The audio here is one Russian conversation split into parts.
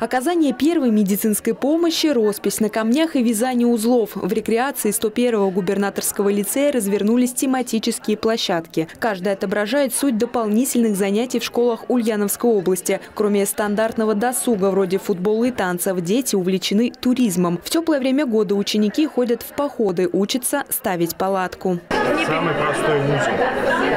Оказание первой медицинской помощи, роспись на камнях и вязание узлов. В рекреации 101-го губернаторского лицея развернулись тематические площадки. Каждая отображает суть дополнительных занятий в школах Ульяновской области. Кроме стандартного досуга вроде футбола и танцев, дети увлечены туризмом. В теплое время года ученики ходят в походы, учатся ставить палатку. Самый простой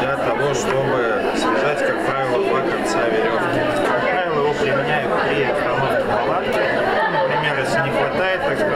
для того, чтобы связать, как правило,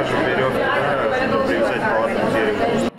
скажем, веревки,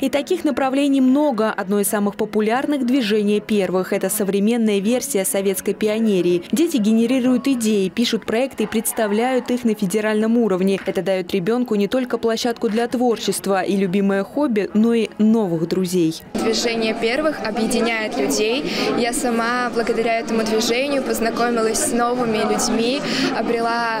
И таких направлений много. Одно из самых популярных – движение первых. Это современная версия советской пионерии. Дети генерируют идеи, пишут проекты и представляют их на федеральном уровне. Это дает ребенку не только площадку для творчества и любимое хобби, но и новых друзей. Движение первых объединяет людей. Я сама благодаря этому движению познакомилась с новыми людьми, обрела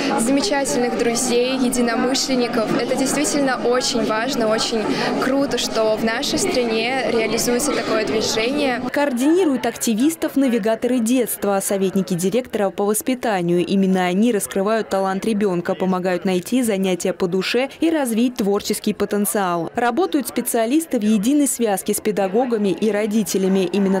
замечательных друзей, единомышленников. Это действительно очень важно, очень круто, что в нашей стране реализуется такое движение. Координируют активистов навигаторы детства, советники директора по воспитанию. Именно они раскрывают талант ребенка, помогают найти занятия по душе и развить творческий потенциал. Работают специалисты в единой связке с педагогами и родителями. Именно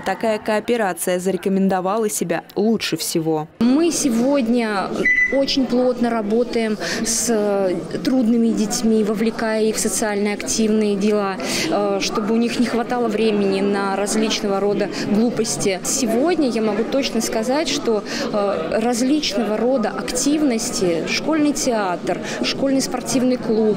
такая кооперация зарекомендовала себя лучше всего. Мы сегодня очень плотно работаем с трудными детьми, вовлекая их в социально активные дела. Э, чтобы у них не хватало времени на различного рода глупости. Сегодня я могу точно сказать, что э, различного рода активности, школьный театр, школьный спортивный клуб,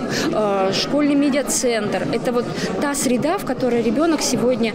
э, школьный медиацентр – это вот та среда, в которой ребенок сегодня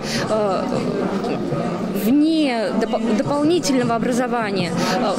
вне доп дополнительного образования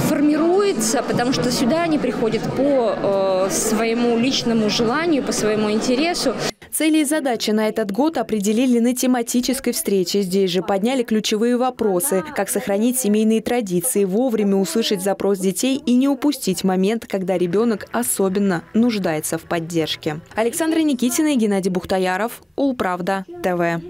формируется, потому что сюда они приходят по своему личному желанию, по своему интересу. Цели и задачи на этот год определили на тематической встрече. Здесь же подняли ключевые вопросы. Как сохранить семейные традиции, вовремя услышать запрос детей и не упустить момент, когда ребенок особенно нуждается в поддержке. Александра Никитина и Геннадий Бухтаяров. Улправда. ТВ.